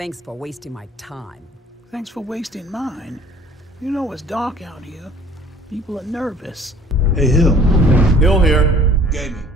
Thanks for wasting my time. Thanks for wasting mine. You know it's dark out here. People are nervous. Hey, Hill. Hill here. Gaming.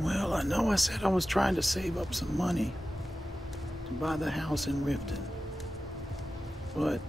Well, I know I said I was trying to save up some money to buy the house in Riften. But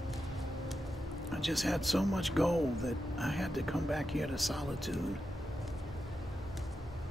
I just had so much gold that I had to come back here to Solitude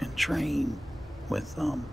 and train with um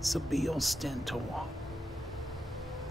Sybille Stentor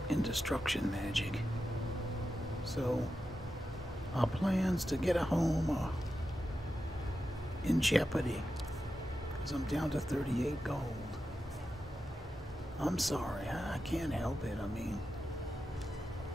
in destruction magic. So our plans to get a home are in jeopardy because I'm down to 38 gold. I'm sorry, I can't help it. I mean,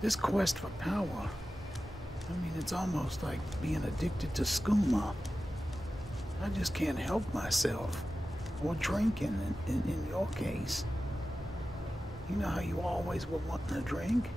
this quest for power, I mean, it's almost like being addicted to skooma. I just can't help myself. Or drinking, in, in, in your case. You know how you always were wanting a drink?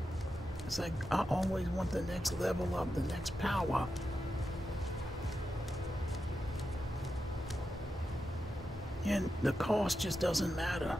It's like I always want the next level up, the next power. And the cost just doesn't matter.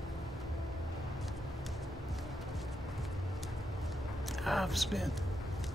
I've spent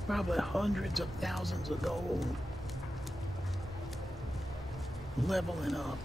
probably hundreds of thousands of gold leveling up.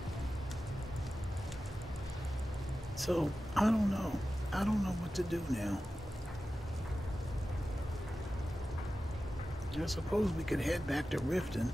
So, I don't know. I don't know what to do now. I suppose we could head back to Riften.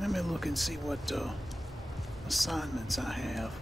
Let me look and see what uh, assignments I have.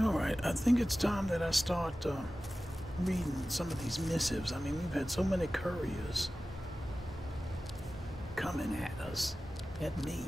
Alright, I think it's time that I start uh, reading some of these missives. I mean, we've had so many couriers coming at us, at me.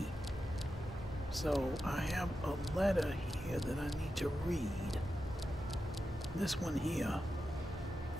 So I have a letter here that I need to read. This one here.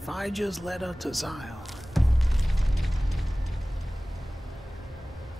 Phaedra's letter to Zyon.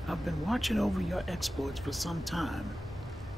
I've been watching over your exploits for some time.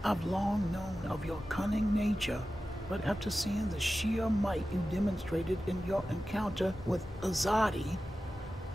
I've long known of your cunning nature, but after seeing the sheer might you demonstrated in your encounter with Azadi,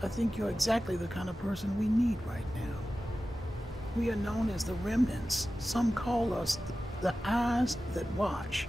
I think you're exactly the kind of person we need right now. We are known as the Remnants. Some call us the Eyes That Watch.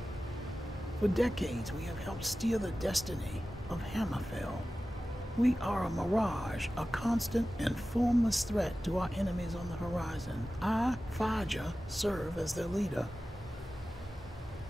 For decades, we have helped steer the destiny of Hammerfell. We are a mirage, a constant and formless threat to our enemies on the horizon. I, Phaedra, serve as their leader.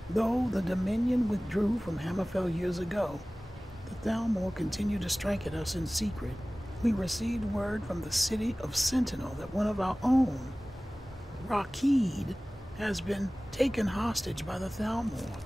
Though the Dominion withdrew from Hammerfell years ago, the Thalmor continue to strike at us in secret. We received word from the city of Sentinel that one of our own, Rakid, has been taken hostage by the Thalmor.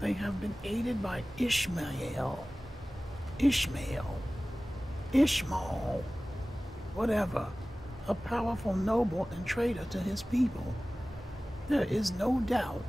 They have been aided by Ishmael. Ishmael. Ishmael. Whatever. A powerful noble and traitor to his people. There is no doubt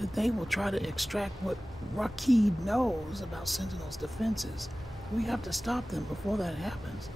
that they will try to extract what Rakid knows about Sentinel's defenses. We have to stop them before that happens.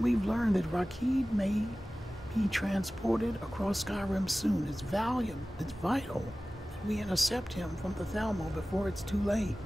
We've learned that Rakid may be transported across Skyrim soon. It's valiant, it's vital we intercept him from the Thalmor before it's too late.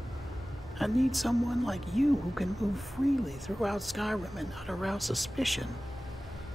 I need someone like you who can move freely throughout Skyrim and not arouse suspicion.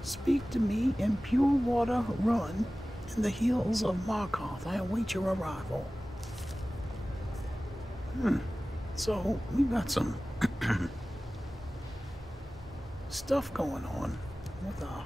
Speak to me in Pure Water Run in the hills of Markarth. I await your arrival. Hmm. So, we've got some stuff going on with our,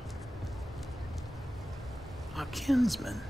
our kinsmen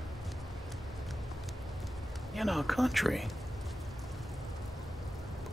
in our country,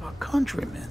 our countrymen.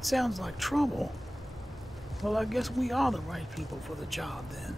Sounds like trouble. Well, I guess we are the right people for the job then.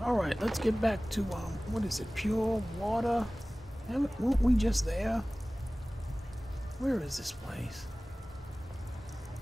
Alright, let's get back to, um, what is it, pure water? Haven't, weren't we just there? Where is this place?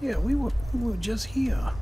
Yeah, we were, we were just here.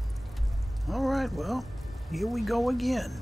Alright, well, here we go again.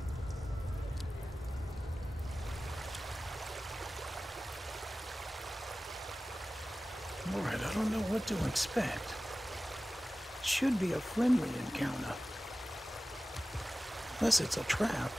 Don't know what to expect. Should be a friendly encounter. Unless it's a trap.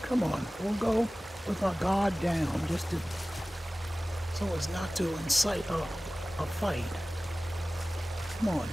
Come on, we'll go with our guard down just to so as not to incite a, a fight. Come on.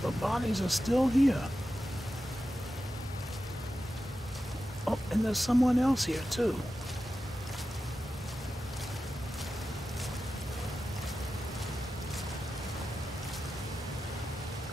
The bodies are still here. Oh, and there's someone else here too.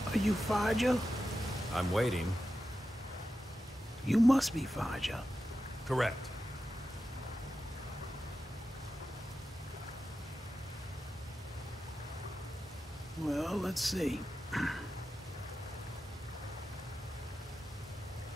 Are you Faja? I'm waiting. You must be Faja. Correct. Well, let's see.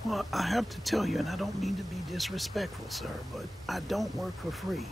Well, I have to tell you, and I don't mean to be disrespectful, sir, but I don't work for free.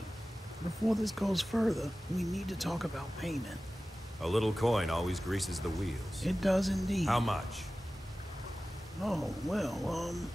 Before this goes further, we need to talk about payment. A little coin always greases the wheels. It does indeed. How much? Oh, well, um...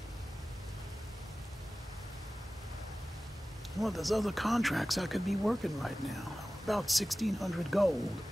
Well, there's other contracts I could be working right now. About 1600 gold.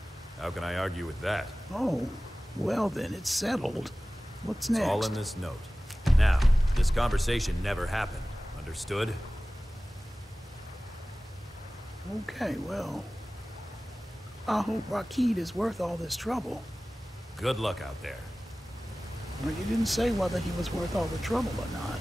How can I argue with that? Oh, well then, it's settled. What's next? It's all in this note. Now, this conversation never happened. Understood? Okay, well... I hope Rakid is worth all this trouble. Good luck out there. Well, you didn't say whether he was worth all the trouble or not.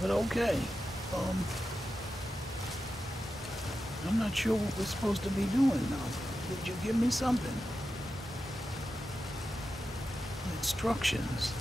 But okay. Um... I'm not sure what we're supposed to be doing now. Did you give me something? Instructions.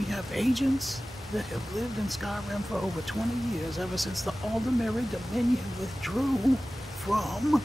We have agents that have lived in Skyrim for over 20 years, ever since the Aldmeri Dominion withdrew from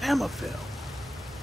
Hammerfell.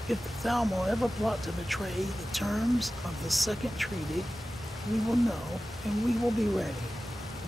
If the Thalmor ever plot to betray the terms of the Second Treaty, we will know, and we will be ready.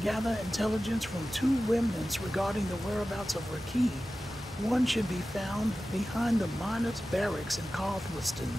Gather intelligence from two remnants regarding the whereabouts of Rakid. One should be found behind the miners' barracks in Karthwiston.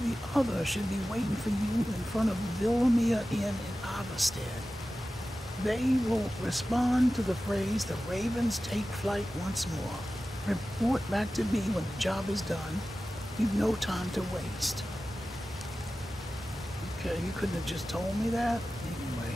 The other should be waiting for you in front of Vilemyr Inn in Ivarstead. They will respond to the phrase, the ravens take flight once more. Report back to me when the job is done. You've no time to waste. Okay, you couldn't have just told me that? Anyway,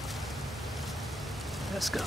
let's go.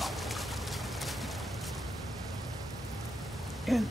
And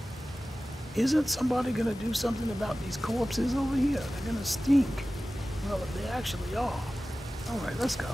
isn't somebody going to do something about these corpses over here? They're going to stink. Well, they actually are. All right, let's go.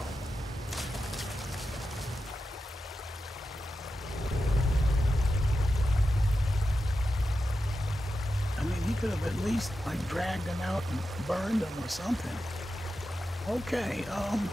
I mean, he could have at least, like, dragged them out and burned them or something. Okay, um...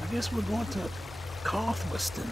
I guess we're going to Karthwiston.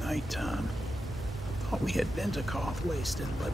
Nighttime. I thought we had been to Karthwiston, but...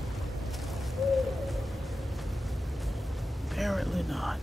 Apparently not.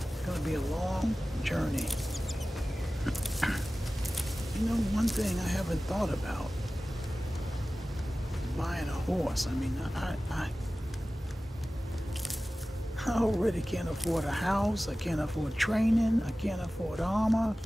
It's gonna be a long journey. you know, one thing I haven't thought about. Buying a horse. I mean, I, I, I already can't afford a house. I can't afford training. I can't afford armor.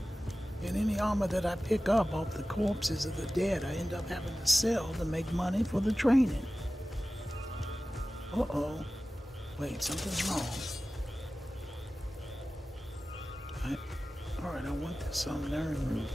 And any armor that I pick up off the corpses of the dead, I end up having to sell to make money for the training. Uh-oh. Wait, something's wrong. All right, I want this learn root.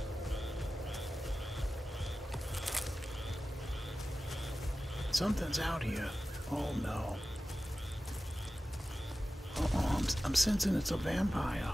Something's out here. Oh no. Uh-oh, I'm, I'm sensing it's a vampire.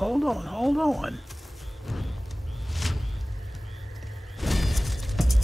Hold on, hold on.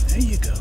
There you go.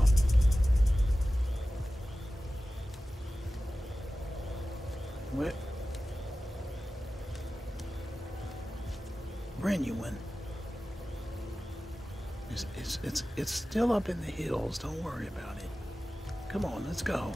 What? Brenuin. It's, it's, it's, it's still up in the hills. Don't worry about it. Come on, let's go.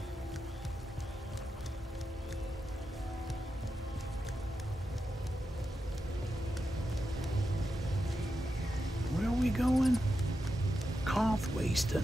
Karthwasten.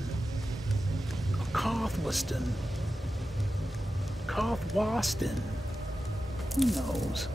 Or Karthwasten. Karthwasten. Who knows?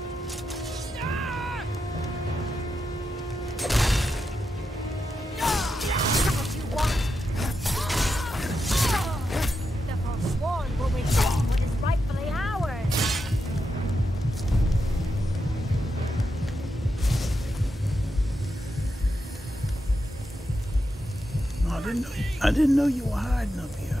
Didn't know you were hiding up here.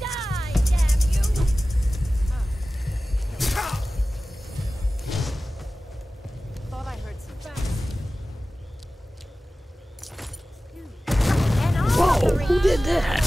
Die, damn you! Thought I heard some. Whoa! Who did that?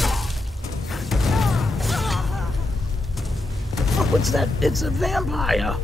Oh, what's that? It's a vampire.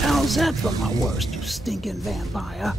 How's that for my worst, you stinking vampire?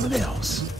What else?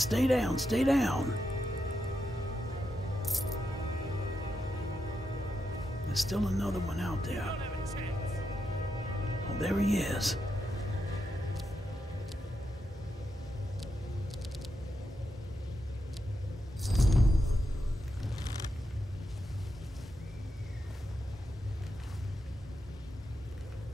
Stay down, stay down. There's still another one out there. Oh, there he is.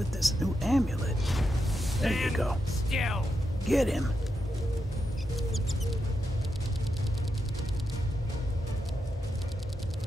With this new amulet. There you go. Still. Get him.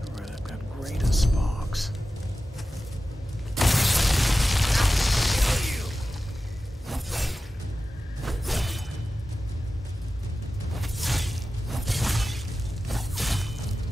Alright, I've got greater sparks.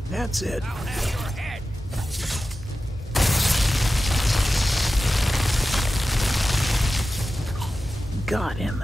That's it. Got him.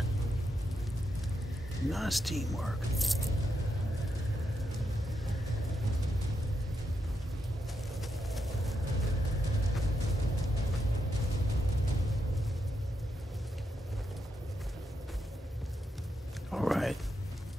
Nice teamwork. All right.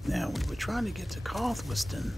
Now, we were trying to get to Carthweston.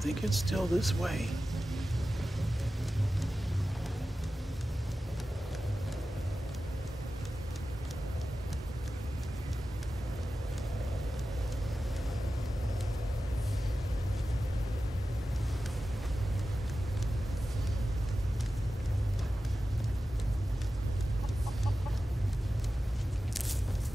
Think it's still this way.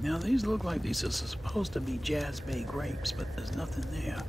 Now, these look like these are supposed to be Jazbay grapes, but there's nothing there.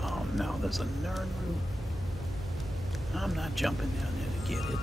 Oh no, there's a Nern root. I'm not jumping down there to get it.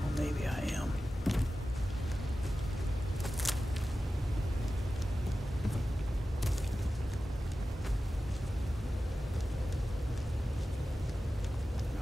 Or maybe I am.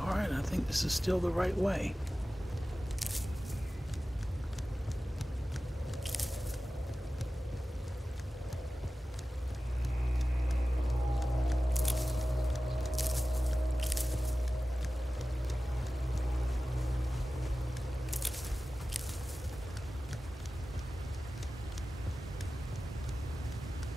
Alright, I think this is still the right way.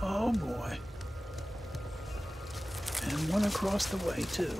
Oh boy. And one across the way, too.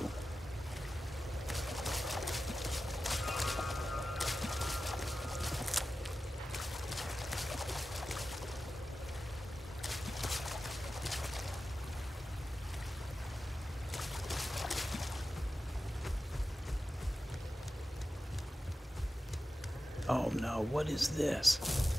Oh no, what is this?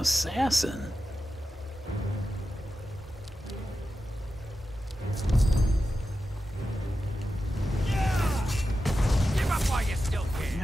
Assassin?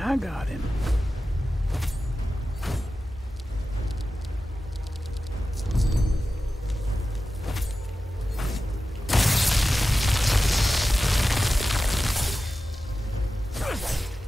I got him.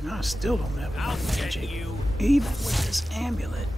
I still don't have enough magic. Even with this amulet.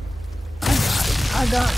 I got.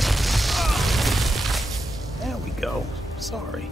There we go. Sorry.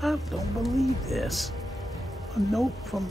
I don't believe this. A note from.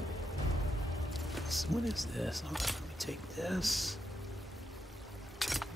What is this? Let me take this.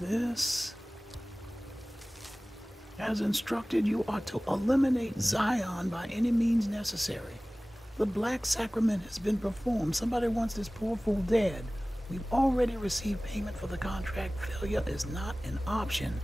This. As instructed, you are to eliminate Zyon by any means necessary. The Black Sacrament has been performed. Somebody wants this poor fool dead. We've already received payment for the contract. Failure is not an option.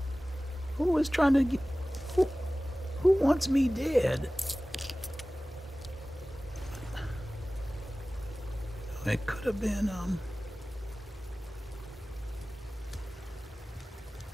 Who is trying to get. Who, who wants me dead? It could have been, um.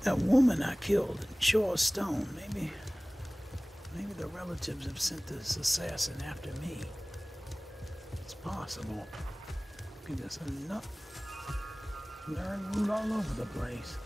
That woman I killed Shor's Stone. Maybe. Maybe the relatives have sent this assassin after me. It's possible. At this enough. Learned all over the place.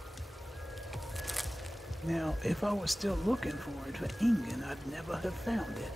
Now, if I was still looking for it for Ingun, I'd never have found it.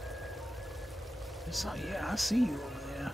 So, yeah, I see you over there.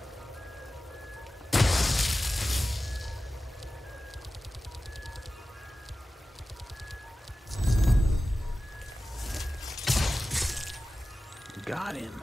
Got him.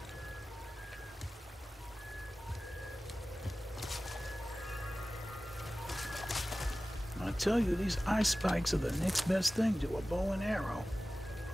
Tell you, these ice spikes are the next best thing to a bow and arrow.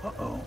Uh-oh.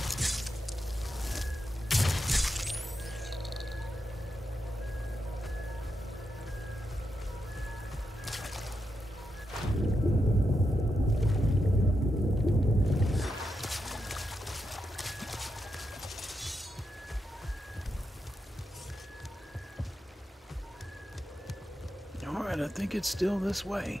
Think it's still this way.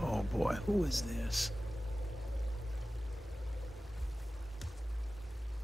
Oh boy, who is this?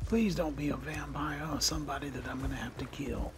Please don't be a vampire or somebody that I'm gonna have to kill.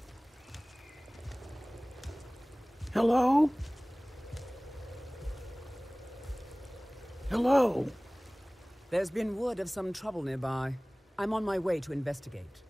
Hello? Hello? There's been word of some trouble nearby. I'm on my way to investigate.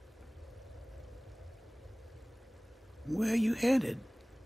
Where are you headed?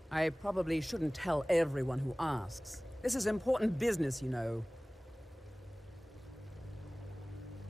I probably shouldn't tell everyone who asks. This is important business, you know.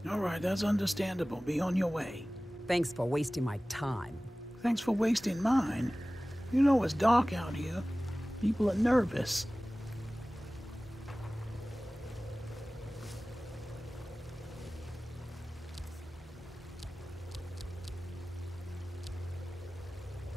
All right, that's understandable. Be on your way. Thanks for wasting my time. Thanks for wasting mine. You know it's dark out here. People are nervous.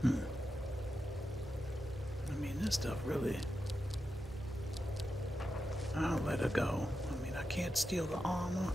Hmm. I mean, this stuff really. I'll let her go. I mean, I can't steal the armor.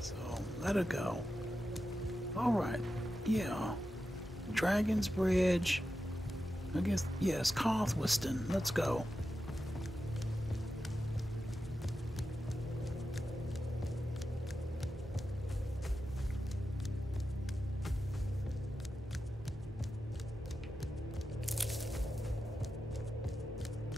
So, let her go. Alright, yeah. Dragon's Bridge. I guess, yes, Carthwiston. Let's go.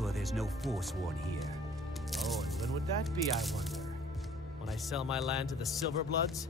Sure there's no force Forsworn here. Oh, and when would that be, I wonder? When I sell my land to the Silverbloods?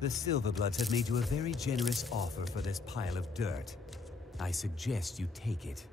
The Silverbloods have made you a very generous offer for this pile of dirt. I suggest you take it.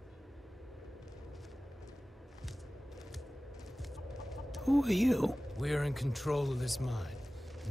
Who are you? We're in control of this mine.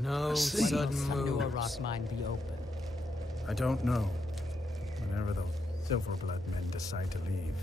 No sudden Sanua moves. Rock mine be open. I don't know. Whenever the Silverblood men decide to leave.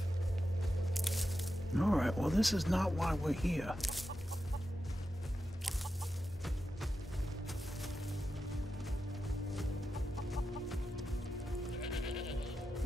Alright, well, this is not why we're here.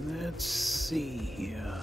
Let's see here.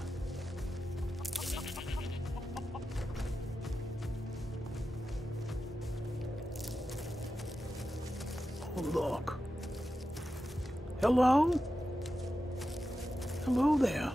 Oh, look. Hello? Hello there.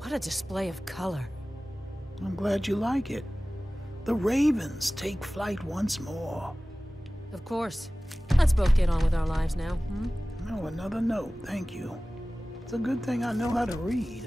What a display of color. I'm glad you like it. The ravens take flight once more. Of course. Let's both get on with our lives now, hmm? Oh, another note. Thank you. It's a good thing I know how to read.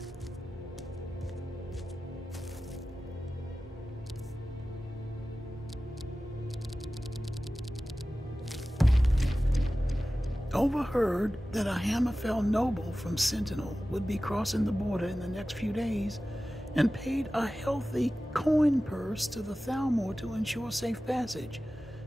Overheard that a Hammerfell noble from Sentinel would be crossing the border in the next few days and paid a healthy coin purse to the Thalmor to ensure safe passage.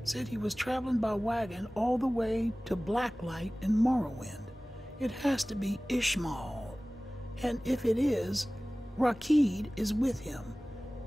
Said he was traveling by wagon all the way to Blacklight in Morrowind. It has to be Ishmael. And if it is, Rakid is with him.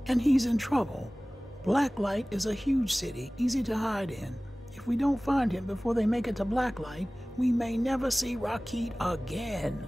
And he's in trouble. Blacklight is a huge city, easy to hide in. If we don't find him before they make it to Blacklight, we may never see Rakid again.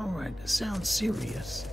Alright, sounds serious.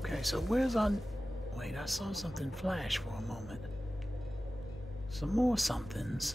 Okay, so where's our... Wait, I saw something flash for a moment. Some more somethings.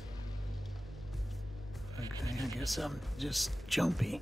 Okay, I guess I'm just jumpy.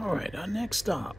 Alright, our next stop.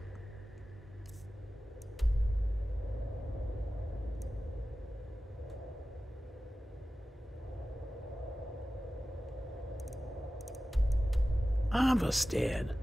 Ivarstead.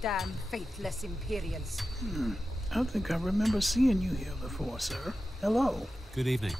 Damn faithless Imperials. Hmm. I think I remember seeing you here before, sir. Hello. Good evening.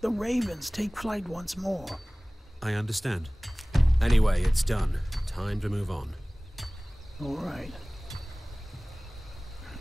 The Ravens take flight once more. I understand. Anyway, it's done. Time to move on. All right.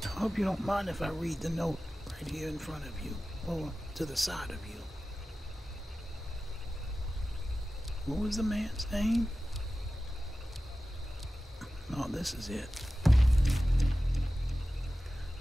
I hope you don't mind if I read the note right here in front of you, or to the side of you. What was the man's name? Oh, this is it.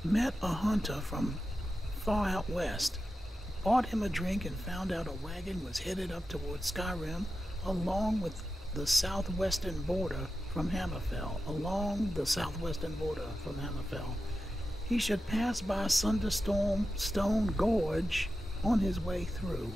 Met a hunter from far out west. Bought him a drink and found out a wagon was headed up towards Skyrim along with the southwestern border from Hammerfell. Along the southwestern border from Hammerfell. He should pass by Sunderstorm Stone Gorge on his way through.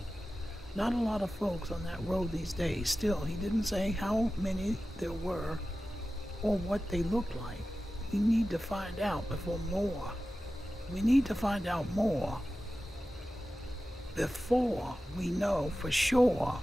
Not a lot of folks on that road these days. Still, he didn't say how many there were or what they looked like. We need to find out before more. We need to find out more before we know for sure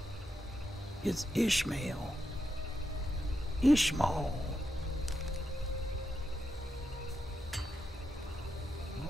it's Ishmael. Ishmael.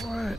All right.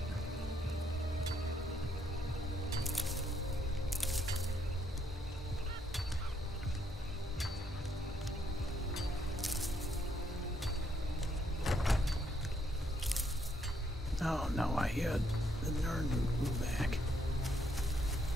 Oh no, I hear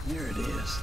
There it is.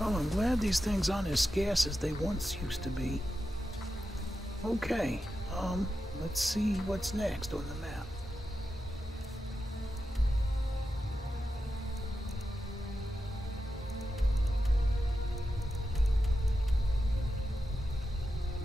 Oh, I'm glad these things aren't as scarce as they once used to be. Okay, um, let's see what's next on the map.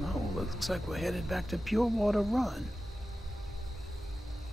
Oh, looks like we're headed back to Purewater Run.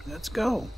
Let's go.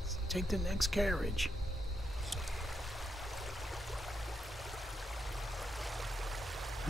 Let's take the next carriage.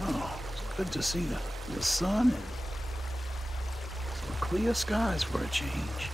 Oh, it's good to see the, the sun and some clear skies for a change.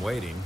Waiting.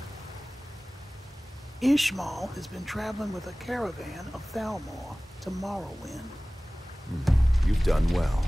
Ishmael has been traveling with a caravan of Thalmor to Morrowind. Hmm, you've done well.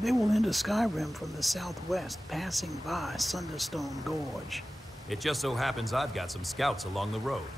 They will enter Skyrim from the southwest, passing by Sunderstone Gorge. It just so happens I've got some scouts along the road.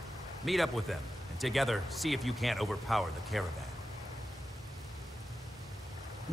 Meet up with them, and together see if you can't overpower the caravan.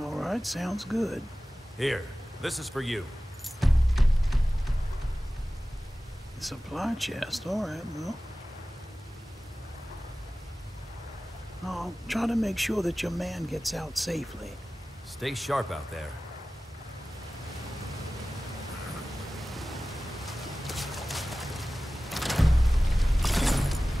All right, sounds good. Here, this is for you. Supply chest, all right, well. I'll try to make sure that your man gets out safely. Stay sharp out there.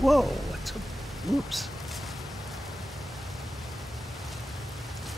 Whoa, what's up? Whoops.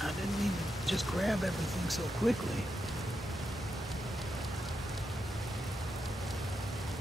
I didn't mean to just grab everything so quickly.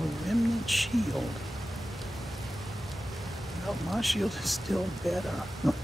A remnant shield. Well, my shield is still better. Look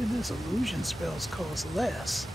at this. Illusion spells cost less.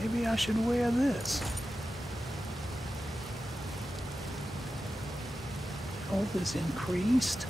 Maybe I should wear this. Health is increased.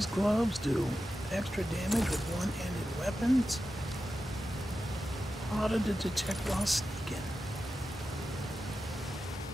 These gloves do extra damage with one-handed weapons. Harder to detect while sneaking.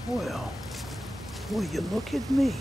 Well, will you look at me?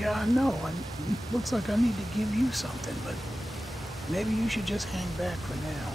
Yeah, I know. I, looks like I need to give you something, but maybe you should just hang back for now.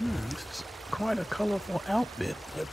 Hmm, this is quite a colorful outfit, but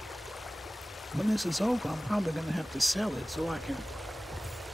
when this is over, I'm probably going to have to sell it so I can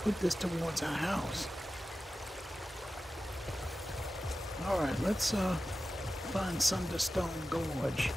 put this towards our house. Alright, let's uh, find Sunderstone Gorge.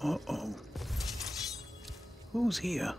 Uh-oh. Who's here?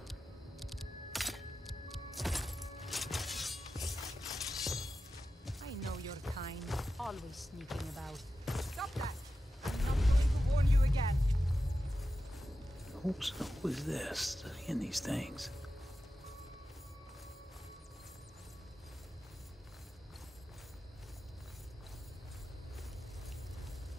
Things?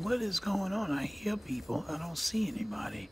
What is going on? I hear people. I don't see anybody.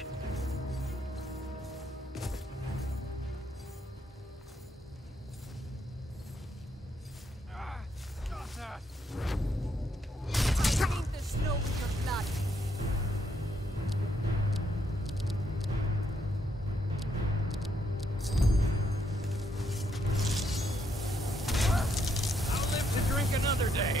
Day.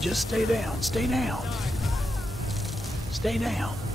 Just stay down. Stay down. Stay down.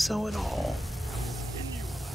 So at all.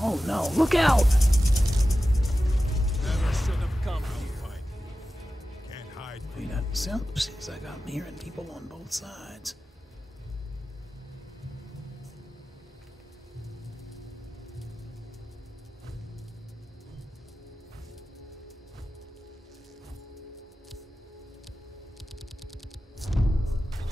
Oh no, look out! Never should have come here. Can't hide. Wait, that sounds seems like I'm hearing people on both sides.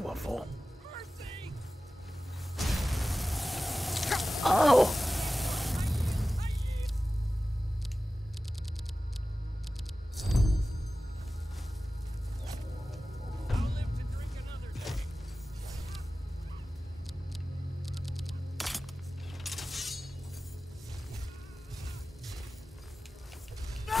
Powerful.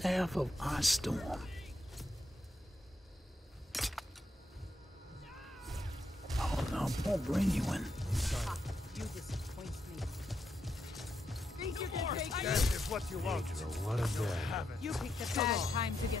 Staff of Ice Storm. Oh no, poor Brynewin. You disappoint me. Think you can take That it? is what you want. What a day. You picked a bad time to get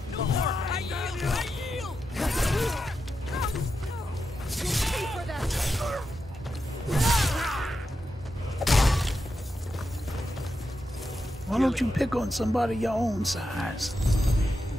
don't you pick on somebody your own size?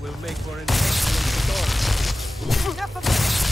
Will make for an excellent story. Enough of this!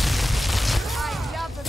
I love the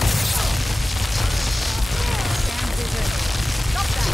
Stop that!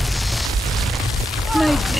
Make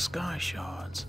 sky shards.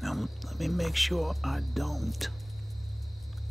Now, let me make sure I don't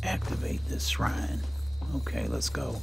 activate this shrine. Okay, let's go.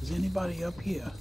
Is anybody up here?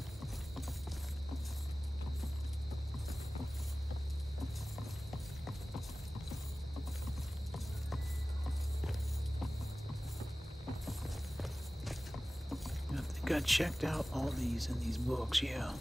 Checked out all these in these books, yeah.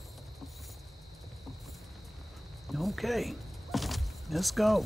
Okay, let's go.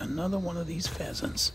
Another one of these pheasants.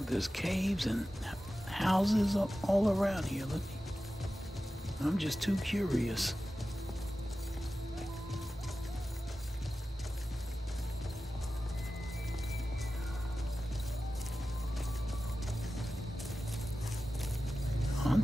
There's caves and houses all around here. I'm just too curious.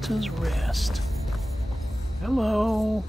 Hunter's Rest. Hello.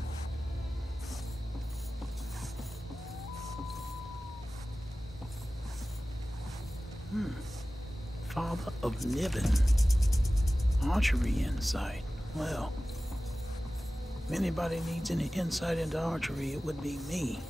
Hmm. Father of Niben. Archery insight. Well, if anybody needs any insight into archery, it would be me.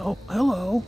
Oh, hello.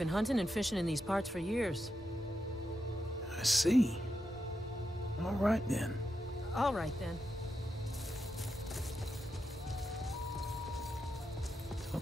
I've been hunting and fishing in these parts for years. I see. All right then. All right then.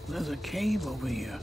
There's a cave over here.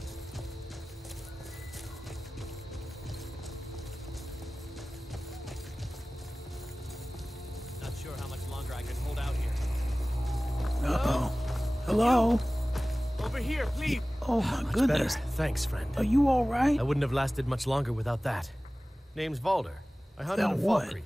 Goodness. better. Thanks, friend. Are you all right? I wouldn't have lasted much longer without that. Name's Valdr. I hunted That what? Falkreath.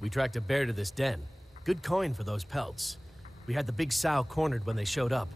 We tracked a bear to this den. Good coin for those pelts. We had the big sow cornered when they showed up.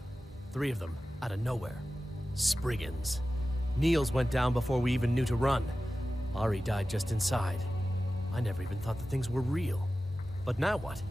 Three of them, out of nowhere. Spriggans. Niels went down before we even knew to run. Ari died just inside. I never even thought the things were real. But now what?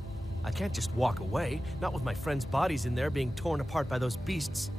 I can't just walk away, not with my friends' bodies in there being torn apart by those beasts.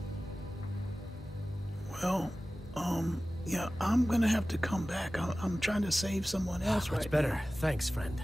Well, um, yeah, I'm gonna have to come back. I'm, I'm trying to save someone else Much right better. now. Thanks, friend.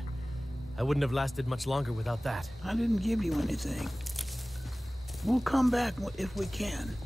I wouldn't have lasted much longer without that. I didn't give you anything. We'll come back if we can.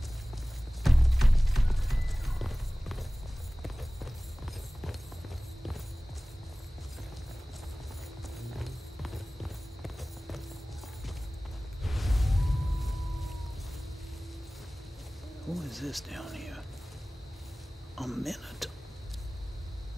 Who is this down here? Minute.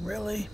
Really?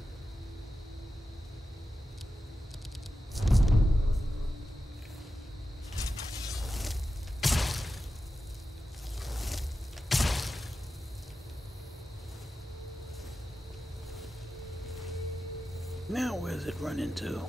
Now where's it run into?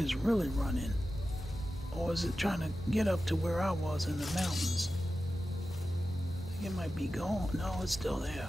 Is really running. Or is it trying to get up to where I was in the mountains? I think it might be gone. No, it's still there.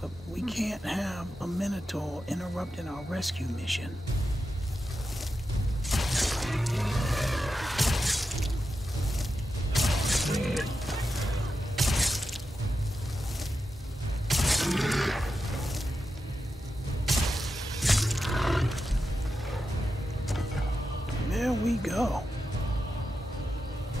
But we hmm. can't have a Minotaur interrupting our rescue mission.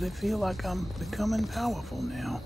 Actually feel like I'm becoming powerful now.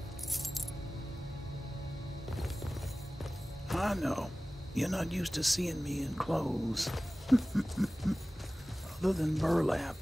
I know. You're not used to seeing me in clothes. Other than burlap.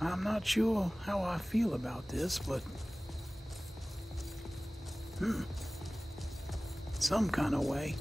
I'm not sure how I feel about this, but... Hmm. Some kind of way.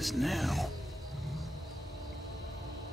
This now?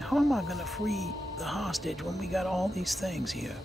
How am I gonna free the hostage when we got all these things here?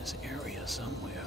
This area somewhere.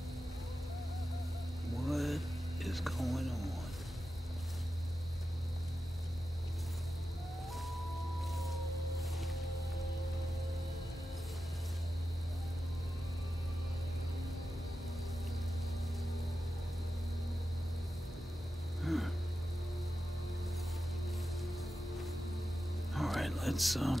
Let's um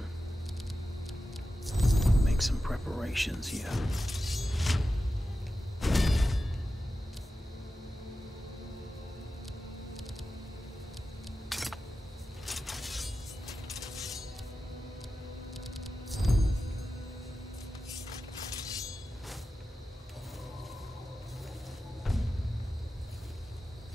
make some preparations here.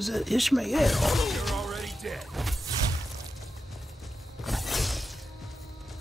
Was it? Ishmael. You're already dead.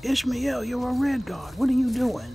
Ishmael, you're a red god. What are you doing?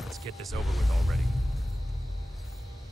Let's get this over with already.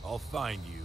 I'll find you.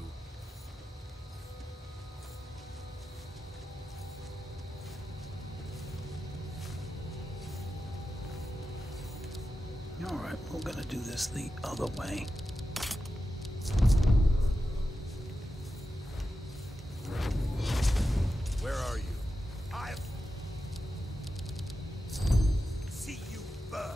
Other way.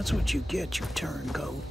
That's what you get, you turncoat.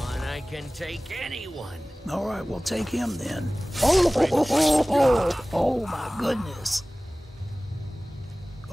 One I can take anyone. All right, we'll take him then. Oh, oh, oh, oh, oh my goodness.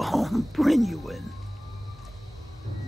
Oh, Brenuin.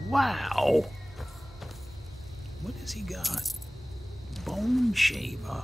Wow. What has he got? Bone Shaver.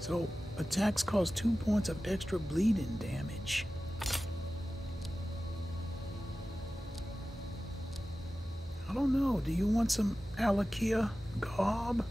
So, attacks cause two points of extra bleeding damage. I don't know. Do you want some Alakia Gob?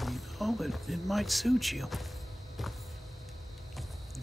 You know, might suit you.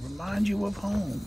Remind you of home.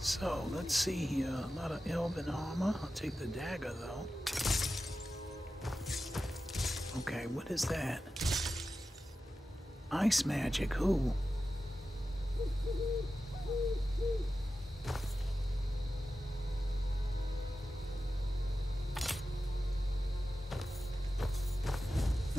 So, let's see here. A lot of elven armor. I'll take the dagger, though. Okay, what is that? Ice magic, who?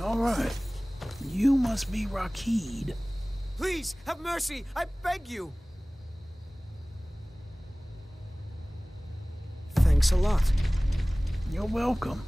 All right. You must be Rakid. Please, have mercy! I beg you! Thanks a lot. You're welcome.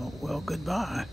Oh, well, goodbye.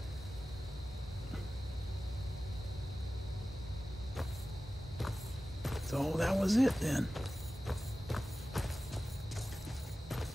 So that was it then.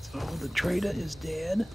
So the traitor is dead.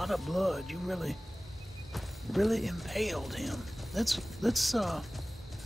It's a lot of blood. You really, really impaled him. Let's, let's, uh,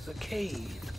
the cave.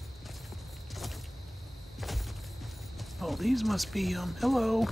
Oh, these must be, um, hello.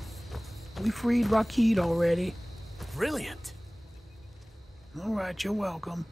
We freed Rakid already. Brilliant. All right, you're welcome.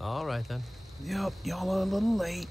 All right, then. Yep, y'all are a little late.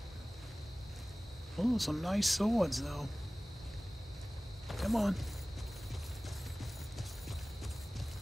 Oh, some nice swords, though. Come on.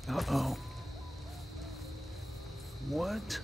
Uh-oh. What?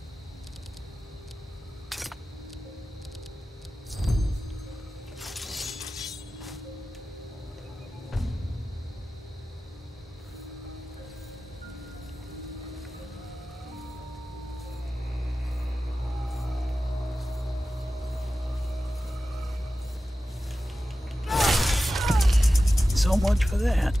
So much for that.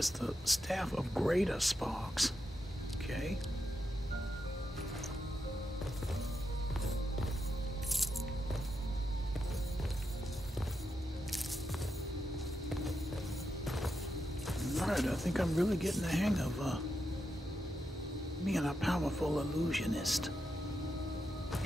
Is the staff of greater sparks? Okay. Alright, I think I'm really getting the hang of uh, being a powerful illusionist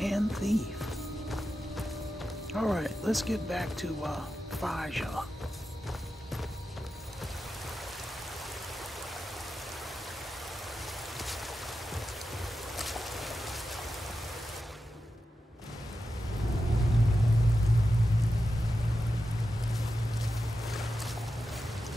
and thief. Alright, let's get back to uh, Faja.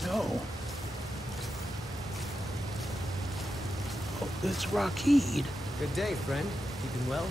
No. Oh, it's Rakid. Good day, friend. Keeping well?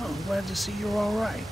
Oh, I'm glad to see you're all right.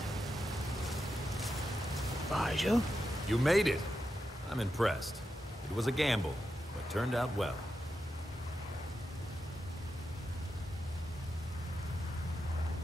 Faja? You made it. I'm impressed. It was a gamble, but turned out well.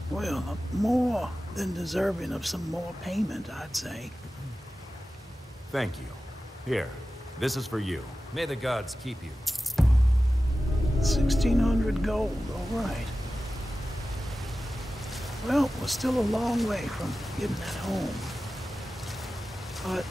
Well, uh, more than deserving of some more payment, I'd say. Thank you. Here, this is for you. May the gods keep you. 1600 gold, all right. Well, we're still a long way from getting that home. But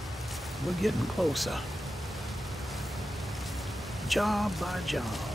we're getting closer. Job by job.